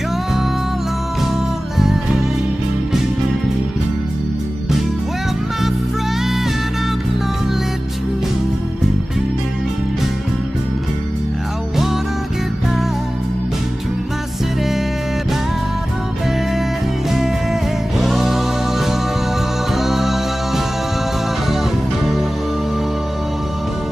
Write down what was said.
You're